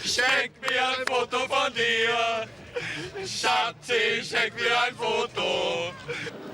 Schenk mir ein Foto von dir. Schatzi, schenk mir ein Foto.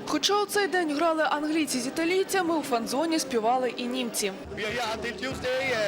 Хоча у цей день грали англійці з італійцями, у фан-зоні співали і німці.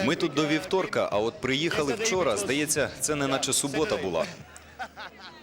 Ми тут до вівторка, а от приїхали вчора. Здається, це не наче субота була.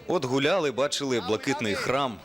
От гуляли, бачили блакитний храм.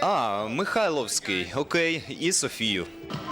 А, Михайловський, окей, і Софію.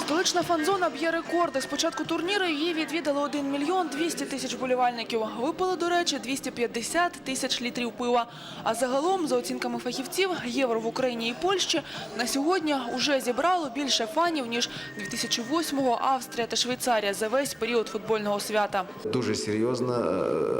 Столична фан-зона б'є рекорди. З початку турніру її відвідали 1 мільйон 200 тисяч болівальників. Випили, до речі, 250 тисяч літрів пива. А загалом, за оцінками фахівців, євро в Україні і Польщі на сьогодні уже зібрало більше фанів, ніж 2008-го Австрія та Швейцарія за весь період футбольного свята. Дуже серйозно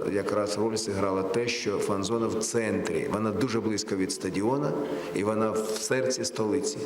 е, якраз роль зіграла те, що фан-зона в центрі. Вона дуже близько від стадіона і вона в серці столиці.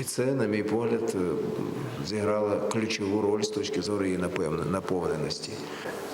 І це, на мій погляд, е, зіграло ключову роль з точки зору її наповненості.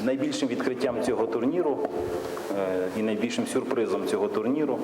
Найбільшим відкриттям цього турніру е, і найбільшим сюрпризом цього турніру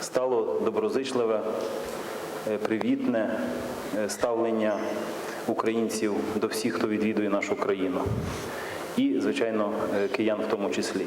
стало доброзичливе, е, привітне ставлення українців до всіх, хто відвідує нашу країну. І, звичайно, киян в тому числі.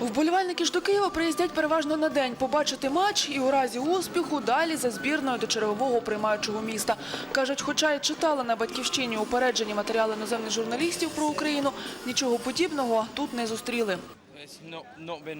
Вболівальники ж до Києва приїздять переважно на день побачити матч і у разі успіху далі за збірною до чергового приймаючого міста. Кажуть, хоча й читали на батьківщині упереджені матеріали іноземних журналістів про Україну, нічого подібного тут не зустріли.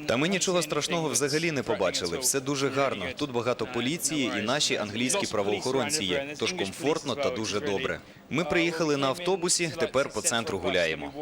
Та ми нічого страшного взагалі не побачили. Все дуже гарно. Тут багато поліції і наші англійські правоохоронці є. Тож комфортно та дуже добре. Ми приїхали на автобусі, тепер по центру гуляємо.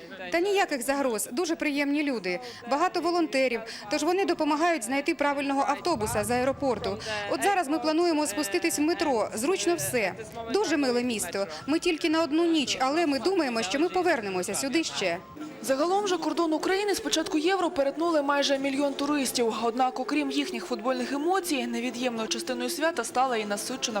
Та ніяких загроз. Дуже приємні люди. Багато волонтерів. Тож вони допомагають знайти правильного автобуса з аеропорту. От зараз ми плануємо спуститись в метро. Зручно все. Дуже миле місто. Ми тільки на одну ніч, але ми думаємо, що ми повернемося сюди ще. Загалом же кордон України з початку євро перетнули майже мільйон туристів. Однак, окрім їхніх футбольних емоцій, невід'ємною частиною свята стала і насичена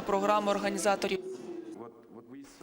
програма організаторів.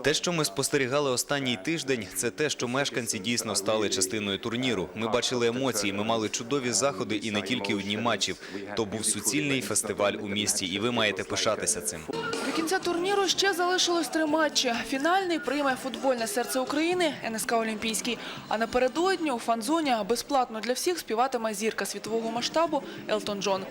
Те, що ми спостерігали останній тиждень, це те, що мешканці дійсно стали частиною турніру. Ми бачили емоції, ми мали чудові заходи і не тільки у дні матчів. То був суцільний фестиваль у місті, і ви маєте пишатися цим. До кінця турніру ще залишилось три матчі. Фінальний прийме футбольне серце України НСК Олімпійський. А напередодні у фан-зоні безплатно для всіх співатиме зірка світового масштабу Елтон Джон.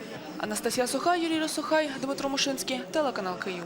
Анастасія Сухай, Юрій Росухай, Дмитро Мушинський, телеканал Київ.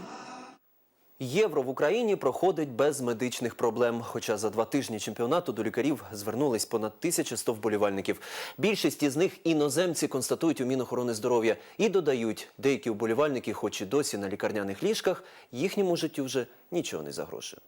Євро в Україні проходить без медичних проблем. Хоча за два тижні чемпіонату до лікарів звернулись понад 1100 вболівальників. Більшість із них іноземці констатують у Мінохорони здоров'я і додають, деякі вболівальники, хоч і досі на лікарняних ліжках, їхньому життю вже нічого не загрожує.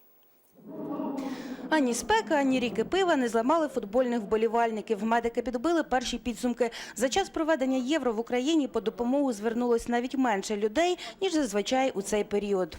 Ані спека, ані ріки пива не зламали футбольних вболівальників. Медики підбили перші підсумки. За час проведення євро в Україні по допомогу звернулось навіть менше людей, ніж зазвичай у цей період.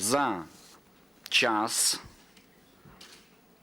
За час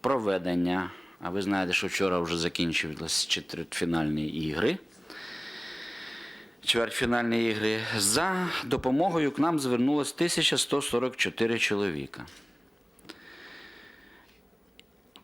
проведення, а ви знаєте, що вчора вже закінчились четвертьфінальні ігри. Чвертьфінальні ігри. За допомогою к нам звернулось 1144 чоловіка.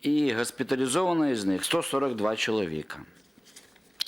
І госпіталізовано із них 142 чоловіка.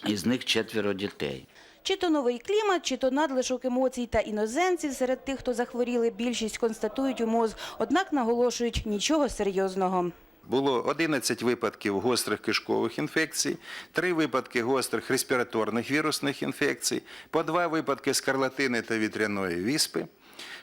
Із них четверо дітей. Чи то новий клімат, чи то надлишок емоцій та іноземців серед тих, хто захворіли, більшість констатують у МОЗ. Однак наголошують нічого серйозного. Було 11 випадків гострих кишкових інфекцій, 3 випадки гострих респіраторних вірусних інфекцій, по 2 випадки скарлатини та вітряної віспи,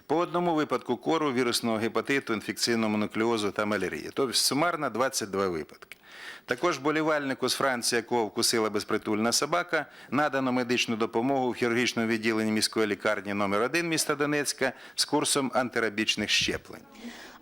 по одному випадку кору, вірусного гепатиту, інфекційного монуклеозу та малярії. Тобто сумарно 22 випадки. Також болівальнику з Франції, якого вкусила безпритульна собака, надано медичну допомогу в хірургічному відділенні міської лікарні номер 1 міста Донецька з курсом антирабічних щеплень.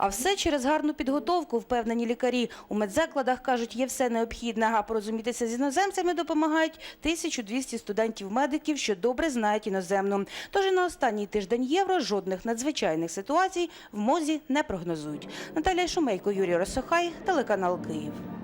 А все через гарну підготовку, впевнені лікарі. У медзакладах, кажуть, є все необхідне, а порозумітися з іноземцями допомагають 1200 студентів-медиків, що добре знають іноземну. Тож і на останній тиждень євро жодних надзвичайних ситуацій в МОЗі не прогнозують. Наталія Шумейко, Юрій Росохай, телеканал Київ.